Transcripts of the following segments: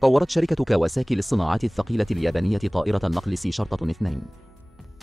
طورت شركة كاواساكي للصناعات الثقيلة اليابانية طائرة النقل سي شرطة اثنين.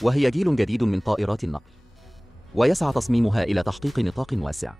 وهي جيل جديد من طائرات النقل. ويسعى تصميمها إلى تحقيق نطاق واسع.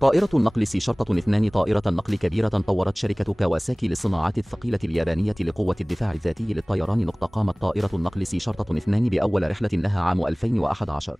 طائرة النقل سي شرطة اثنان طائرة النقل كبيرة طورت شركة كاواساكي للصناعات الثقيلة اليابانية لقوة الدفاع الذاتي للطيران نقطة قامت طائرة النقل سي شرطة اثنان بأول رحلة لها عام 2011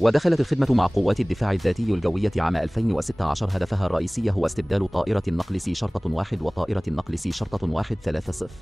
ودخلت الخدمة مع قوات الدفاع الذاتي الجوية عام 2016 هدفها الرئيسي هو استبدال طائرة النقل سي شرطة واحد وطائرة النقل سي شرطة واحد ثلاثة صفر.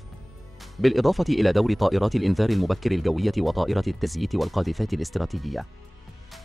بالإضافة إلى دور طائرات الإنذار المبكر الجوية وطائرة التزييت والقاذفات الاستراتيجية.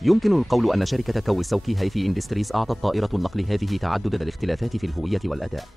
يمكن القول أن شركة Kawasaki Heavy Industries أعطت طائرة النقل هذه تعدد الاختلافات في الهوية والأداء.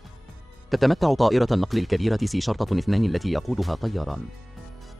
تتمتع طائرة النقل الكبيرة سي شرطة اثنان التي يقودها طيران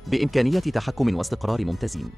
بإمكانية تحكم واستقرار ممتازين.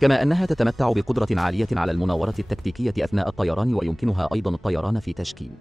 كما أنها تتمتع بقدرة عالية على المناورة التكتيكية أثناء الطيران ويمكنها أيضا الطيران في تشكيل.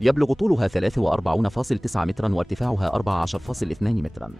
يبلغ طولها 43.9 مترا وارتفاعها 14.2 مترا.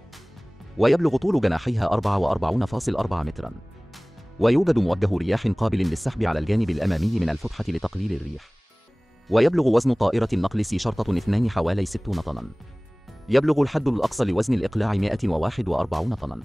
ويبلغ طول جناحيها 44.4 مترا. ويوجد موجه رياح قابل للسحب على الجانب الأمامي من الفتحة لتقليل الريح. ويبلغ وزن طائرة النقل سي شرطة اثنان حوالي 60 طنا. يبلغ الحد الأقصى لوزن الإقلاع 141 طنا.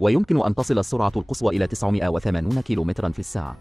ويمكن أن تصل السرعة القصوى إلى 980 كم في الساعة.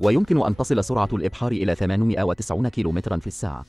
ويمكن أن تصل سرعة الإبحار إلى 890 كم في الساعة.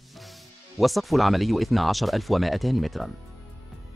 والسقف العملي 12200 مترا.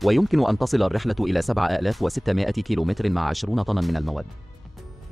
ويمكن أن تصل الرحلة إلى 7600 كيلومتر مع 20 طنا من المواد.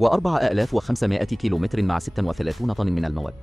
و4500 كيلومتر مع 36 طن من المواد.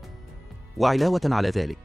وعلاوة على ذلك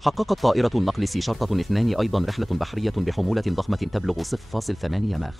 حققت طائرة النقل سي شرطة اثنان أيضا رحلة بحرية بحمولة ضخمة تبلغ 0.8 ماخ.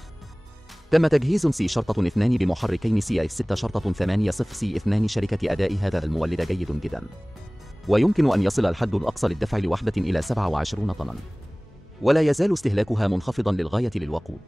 تم تجهيز سي شرطة اثنان بمحركين سي إف 6 شرطة 8 صفر سي اثنان شركة أداء هذا المولد جيد جدا. ويمكن أن يصل الحد الأقصى للدفع لوحدة إلى 27 طنا. ولا يزال استهلاكها منخفضا للغاية للوقود.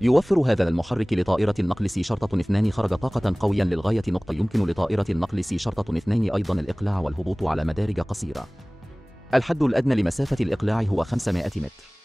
يوفر هذا المحرك لطائرة النقل سي شرطة اثنان خرج طاقة قويا للغاية. نقطة يمكن لطائرة النقل سي شرطة اثنان أيضا الإقلاع والهبوط على مدارج قصيرة. الحد الأدنى لمسافة الإقلاع هو 500 متر.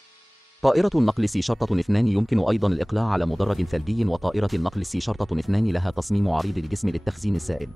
طائرة النقل سي شرطة اثنان يمكن أيضا الإقلاع على مدرج ثلجي وطائرة النقل سي شرطة اثنان لها تصميم عريض الجسم للتخزين السائل.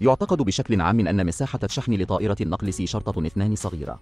يعتقد بشكل عام أن مساحة الشحن لطائرة النقل سي شرطة اثنان صغيرة.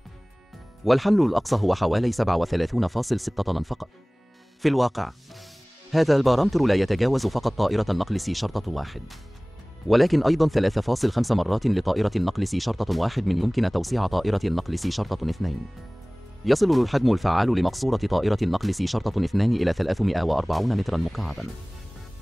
والحمل الأقصى هو حوالي 37.6 طن فقط في الواقع هذا البارامتر لا يتجاوز فقط طائرة النقل سي شرطة واحد. ولكن أيضا 3.5 مرات لطائرة النقل سي شرطة واحد من يمكن توسيع طائرة النقل سي شرطة اثنين. يصل الحجم الفعال لمقصورة طائرة النقل سي شرطة اثنان إلى 340 مترا مكعبا.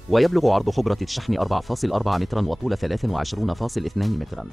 ويبلغ عرض حجرة الشحن 4.4 مترا وطول 23.2 مترا.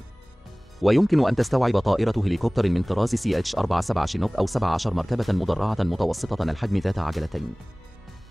ويمكن أن تستوعب طائرة هليكوبتر من طراز سي إتش 47 شنوك أو 17 مركبة مدرعة متوسطة الحجم ذات عجلتين.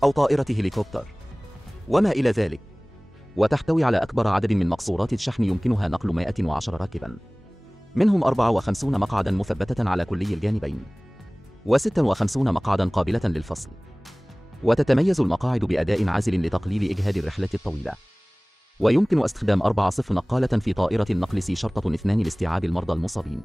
أو طائرة هليكوبتر. وما إلى ذلك. وتحتوي على أكبر عدد من مقصورات الشحن يمكنها نقل 110 راكبا. منهم 54 مقعدا مثبتة على كلا الجانبين. و56 مقعدا قابلة للفصل. وتتميز المقاعد بأداء عازل لتقليل إجهاد الرحلة الطويلة. ويمكن استخدام أربع صف نقالة في طائرة النقل سي شرطة اثنان لاستيعاب المرضى المصابين.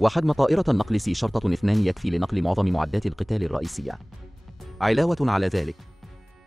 وحجم طائرة النقل سي شرطة اثنان يكفي لنقل معظم معدات القتال الرئيسية. علاوة على ذلك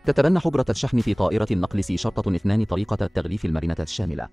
تتبنى حجرة الشحن في طائرة النقل سي شرطة اثنان طريقة التغليف المرنة الشاملة.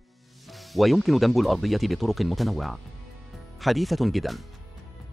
ويمكن دمج الأرضية بطرق متنوعة. حديثة جدا.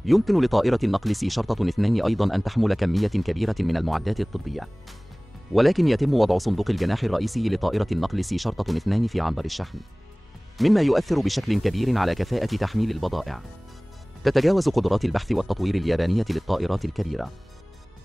يمكن لطائرة النقل سي شرطة اثنان أيضا أن تحمل كمية كبيرة من المعدات الطبية. ولكن يتم وضع صندوق الجناح الرئيسي لطائرة النقل سي شرطة اثنان في عنبر الشحن مما يؤثر بشكل كبير على كفاءة تحميل البضائع. تتجاوز قدرات البحث والتطوير اليابانية للطائرات الكبيرة.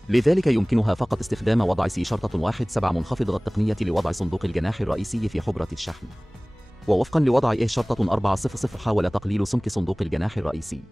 لذلك يمكنها فقط استخدام وضع سي شرطة واحد سبع منخفض التقنية لوضع صندوق الجناح الرئيسي في حجرة الشحن. ووفقا لوضع إيه شرطة 400 حاول تقليل سمك صندوق الجناح الرئيسي.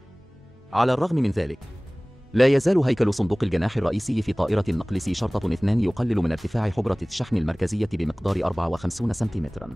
على الرغم من ذلك لا يزال هيكل صندوق الجناح الرئيسي في طائرة النقل سي شرطة اثنان يقلل من ارتفاع حجرة الشحن المركزية بمقدار 54 سنتيمترا.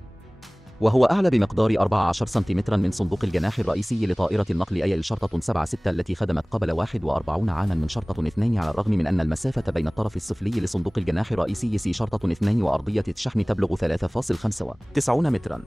وهو أعلى بمقدار 14 سنتيمترا من صندوق الجناح الرئيسي لطائرة النقل أي شرطة 76 التي خدمت قبل 41 عاما من شرطة اثنان على الرغم من أن المسافة بين الطرف السفلي لصندوق الجناح الرئيسي سي شرطة اثنان وأرضية الشحن تبلغ 3.95 مترا.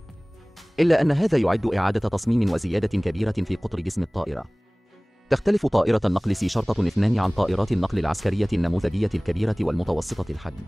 إلا أن هذا يعد إعادة تصميم وزيادة كبيرة في قطر جسم الطائرة. تختلف طائرة النقل سي شرطة اثنان عن طائرات النقل العسكرية النموذجية الكبيرة والمتوسطة الحجم.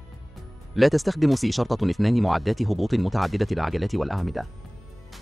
لا تستخدم سي شرطة اثنان معدات هبوط متعددة العجلات والأعمدة.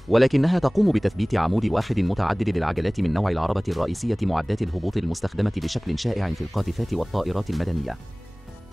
ولكنها تقوم بتثبيت عمود واحد متعدد للعجلات من نوع العربة الرئيسية معدات الهبوط المستخدمة بشكل شائع في القاذفات والطائرات المدنية.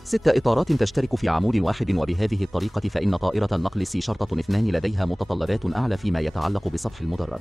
ست إطارات تشترك في عمود واحد وبهذه الطريقة فإن طائرة النقل سي شرطة اثنان لديها متطلبات أعلى فيما يتعلق بسطح المدرج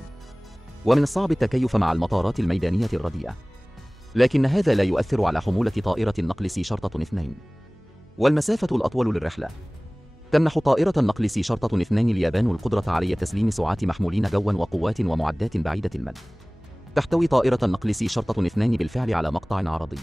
ومن الصعب التكيف مع المطارات الميدانية الرديئة. لكن هذا لا يؤثر على حمولة طائرة النقل سي شرطة اثنين. والمسافة الأطول للرحلة. تمنح طائرة النقل سي شرطة اثنان اليابان القدرة على تسليم سعات محمولين جوا وقوات ومعدات بعيدة المدى. تحتوي طائرة النقل سي شرطة اثنان بالفعل على مقطع عرضي.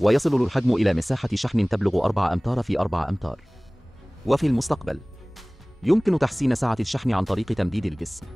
ويصل الحجم إلى مساحة شحن تبلغ 4 أمتار في 4 أمتار. وفي المستقبل. يمكن تحسين سعة الشحن عن طريق تمديد الجسم.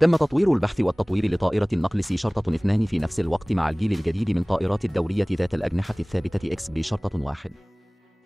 تم تطوير البحث والتطوير لطائرة النقل سي شرطة اثنان في نفس الوقت مع الجيل الجديد من طائرات الدورية ذات الأجنحة الثابتة إكس بي شرطة واحد.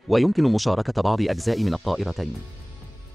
ويمكن مشاركة بعض أجزاء من الطائرتين.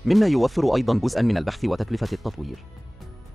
مما يوفر أيضا جزءا من البحث وتكلفة التطوير.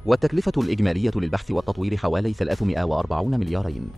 والتكلفة الإجمالية للبحث والتطوير حوالي 340 مليار ين.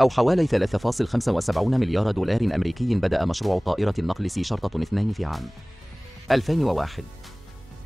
أو حوالي 3.75 مليار دولار أمريكي بدأ مشروع طائرة النقل سي شرطة اثنين في عام 2001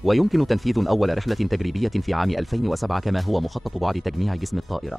ويمكن تنفيذ أول رحلة تجريبية في عام 2007 كما هو مخطط بعد تجميع جسم الطائرة.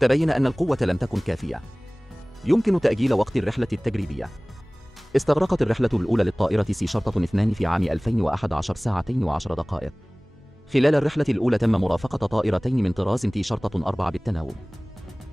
تبين أن القوة لم تكن كافية. يمكن تأجيل وقت الرحلة التجريبية. استغرقت الرحلة الأولى للطائرة سي شرطة اثنان في عام 2011 ساعتين وعشر دقائق. خلال الرحلة الأولى تم مرافقة طائرتين من طراز تي شرطة أربعة بالتناوب.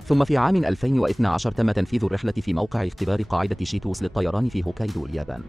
ثم في عام 2012 تم تنفيذ الرحلة في موقع اختبار قاعدة شيتوس للطيران في هوكايدو اليابان.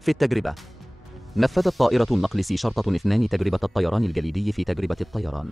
في التجربة نفذت طائرة النقل سي شرطة اثنان تجربة الطيران الجليدي في تجربة الطيران.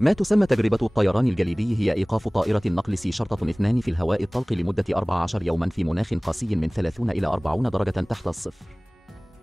ما تسمى تجربة الطيران الجليدي هي إيقاف طائرة النقل سي شرطة اثنان في الهواء الطلق لمدة 14 يوما في مناخ قاسي من 30 إلى 40 درجة تحت الصفر.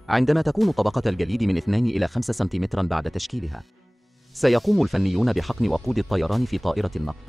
عندما تكون طبقة الجليد من 2 إلى 5 سنتيمترا بعد تشكيلها سيقوم الفنيون بحقن وقود الطيران في طائرة النقل.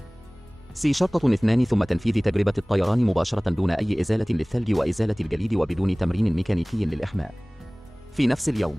سي شرطة اثنان ثم تنفيذ تجربة الطيران مباشرة دون أي إزالة للثلج وإزالة الجليد وبدون تمرين ميكانيكي للإحماء. في نفس اليوم.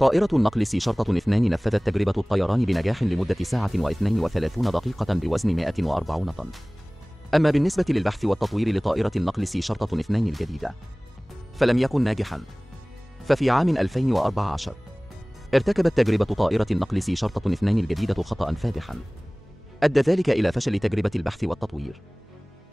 طائرة النقل سي شرطة اثنان نفذت تجربة الطيران بنجاح لمدة ساعة و32 دقيقة بوزن 140 طن. أما بالنسبة للبحث والتطوير لطائرة النقل سي شرطة اثنان الجديدة فلم يكن ناجحا. ففي عام 2014 ارتكبت تجربة طائرة النقل سي شرطة اثنان الجديدة خطأ فادحا. أدى ذلك إلى فشل تجربة البحث والتطوير.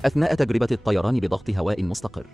أثناء تجربة الطيران بضغط هواء مستقر.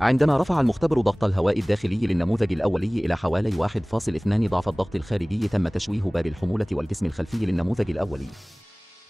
عندما رفع المختبر ضغط الهواء الداخلي للنموذج الأولي إلى حوالي 1.2 ضعف الضغط الخارجي تم تشويه باب الحمولة والجسم الخلفي للنموذج الأولي.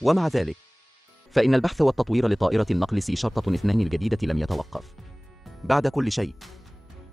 ومع ذلك فإن البحث والتطوير لطائرة النقل سي شرطة اثنان الجديدة لم يتوقف. بعد كل شيء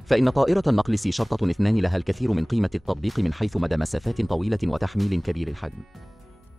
فإن طائرة النقل سي شرطة اثنان لها الكثير من قيمة التطبيق من حيث مدى مسافات طويلة وتحميل كبير الحجم.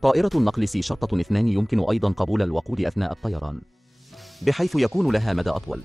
طائرة النقل سي شرطة اثنان يمكن أيضا قبول الوقود أثناء الطيران بحيث يكون لها مدى أطول.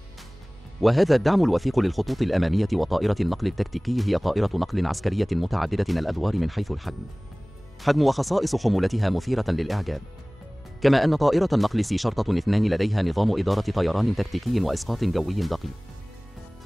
وهذا الدعم الوثيق للخطوط الأمامية وطائرة النقل التكتيكي هي طائرة نقل عسكرية متعددة الأدوار من حيث الحجم. حجم وخصائص حمولتها مثيرة للإعجاب. كما أن طائرة النقل سي شرطة اثنان لديها نظام إدارة طيران تكتيكي وإسقاط جوي دقيق.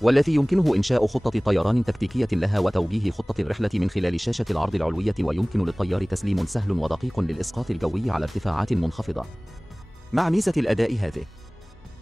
والذي يمكنه إنشاء خطة طيران تكتيكية لها وتوجيه خطة الرحلة من خلال شاشة العرض العلوية ويمكن للطيار تسليم سهل ودقيق للإسقاط الجوي على ارتفاعات منخفضة. مع ميزة الأداء هذه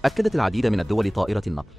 أكدت العديد من الدول طائرة النقل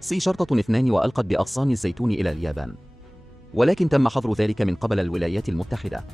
سي شرطة اثنان وألقت بأغصان الزيتون إلى اليابان. ولكن تم حظر ذلك من قبل الولايات المتحدة.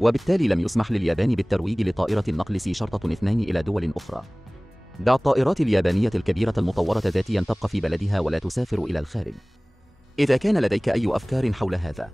وبالتالي لم يسمح لليابان بالترويج لطائرة النقل سي شرطة اثنان إلى دول أخرى. دع الطائرات اليابانية الكبيرة المطورة ذاتيا تبقى في بلدها ولا تسافر إلى الخارج. إذا كان لديك أي أفكار حول هذا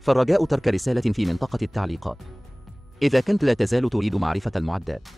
فالرجاء ترك رسالة في منطقة التعليقات. إذا كنت لا تزال تريد معرفة المعدات.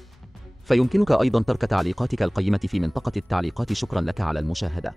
فيمكنك أيضا ترك تعليقاتك القيمة في منطقة التعليقات. شكرا لك على المشاهدة.